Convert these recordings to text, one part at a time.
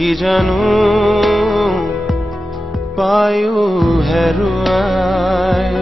কি জানো? পায়ো হেৰুৱাই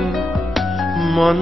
মন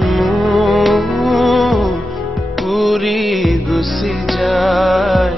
উৰি গুচি যায়।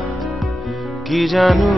কি জানো?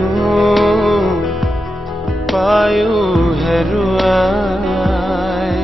পায়ো হেৰুৱাই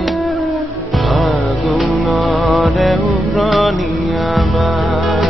ফাগুণৰে উৰণীয়াবা আকৌ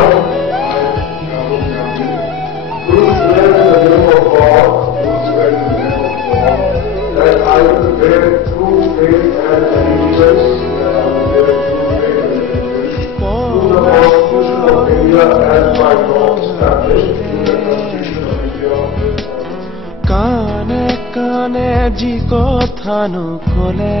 কানে কানে যি কথা নুকলে।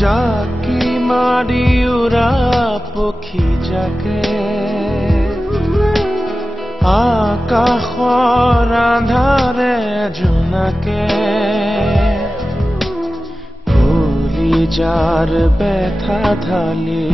জাকি মাৰি উৰা পক্ষী জাকে আকাশৰ আন্ধাৰে জোনাকে ভুলি যার বেথা ঢালি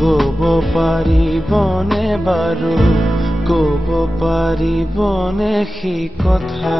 কব পাৰিবনে বাৰু কব পাৰিবনে সেই কথা।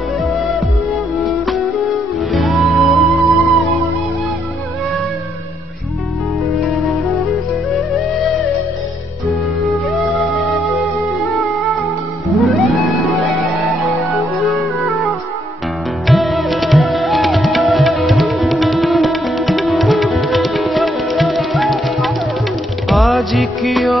আজি কিয়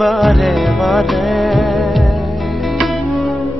বাৰে বাৰে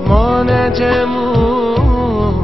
মনে যে মোক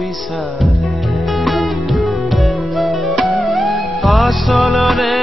বিচাৰে আচলৰে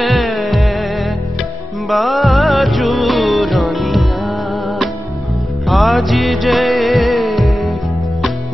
বাজুৰণীয়া আজি যে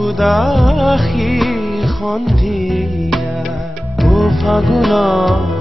উদাসী সন্ধিয়া ও ফাগুণৰে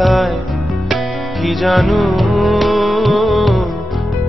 জানো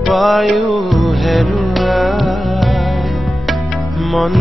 বায়ু হেরুয়া মন